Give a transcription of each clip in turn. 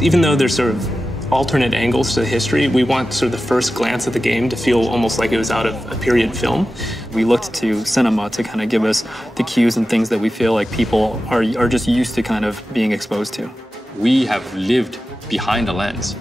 Even though there's sort of alternate angles to the history, we want sort of the first glance at the game to feel almost like it was out of a period film. We looked to cinema to kind of give us the cues and things that we feel like people are, are just used to kind of being exposed to. We have lived behind the lens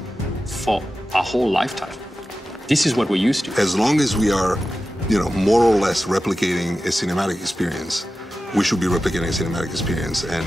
for our whole lifetime. This is what we're used to. As long as we are, you know, more or less replicating a cinematic experience, we should be replicating a cinematic experience and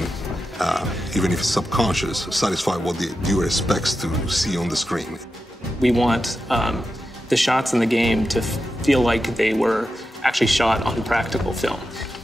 uh, even if it's subconscious, satisfy what the viewer expects to see on the screen. We want um, the shots in the game to feel like they were actually shot on practical film.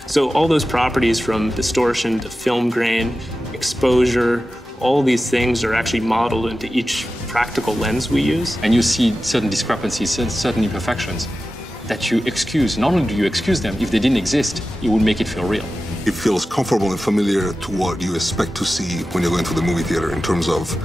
So all those properties from distortion to film grain, exposure, all these things are actually modeled into each practical lens we use. And you see certain discrepancies, certain imperfections that you excuse. Not only do you excuse them, if they didn't exist, it would make it feel real. It feels comfortable and familiar to what you expect to see when you're going to the movie theater in terms of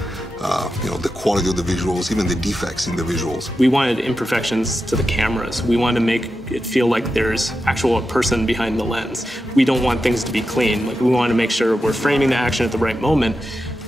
uh, you know, the quality of the visuals, even the defects in the visuals. We wanted imperfections to the cameras. We wanted to make it feel like there's actual person behind the lens. We don't want things to be clean. Like we want to make sure we're framing the action at the right moment,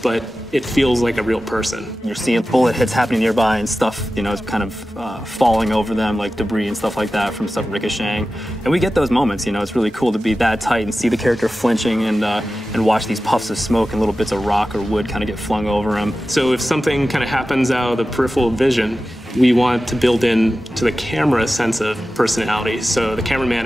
but it feels like a real person. You're seeing bullet hits happening nearby and stuff, you know, it's kind of uh, falling over them, like debris and stuff like that from stuff ricocheting. And we get those moments, you know, it's really cool to be that tight and see the character flinching and, uh, and watch these puffs of smoke and little bits of rock or wood kind of get flung over him. So if something kind of happens out of the peripheral vision, we want to build in to the camera sense of personality. So the cameraman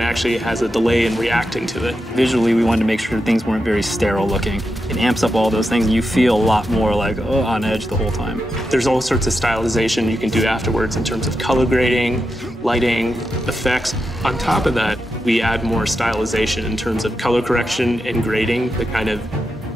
actually has a delay in reacting to it. Visually, we wanted to make sure things weren't very sterile looking. It amps up all those things. You feel a lot more like oh, on edge the whole time. There's all sorts of stylization you can do afterwards in terms of color grading, lighting, effects. On top of that, we add more stylization in terms of color correction and grading that kind of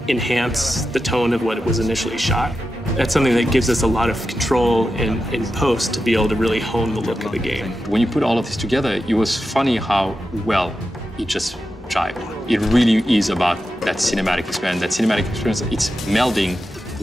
enhance the tone of what it was initially shot. That's something that gives us a lot of control in, in post to be able to really hone the look of the game. When you put all of this together, it was funny how well it just jived. It really is about that cinematic experience. That cinematic experience, it's melding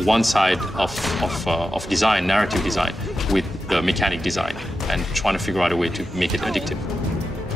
one side of, of, uh, of design, narrative design, with the mechanic design and trying to figure out a way to make it addictive.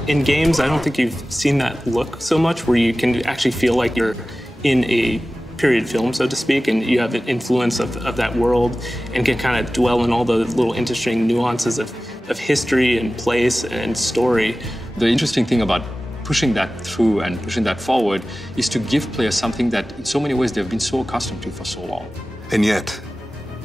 In games, I don't think you've seen that look so much where you can actually feel like you're in a period film, so to speak, and you have the influence of, of that world and can kind of dwell in all the little interesting nuances of, of history and place and story. The interesting thing about pushing that through and pushing that forward is to give players something that in so many ways they've been so accustomed to for so long. And yet,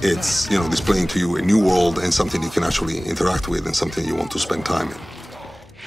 it's you know displaying to you a new world and something you can actually interact with and something you want to spend time in.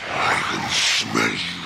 I can smell you.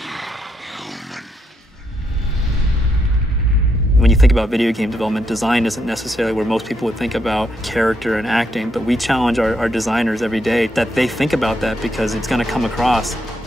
when you think about video game development, design isn't necessarily where most people would think about character and acting, but we challenge our, our designers every day that they think about that because it's going to come across. PlayStation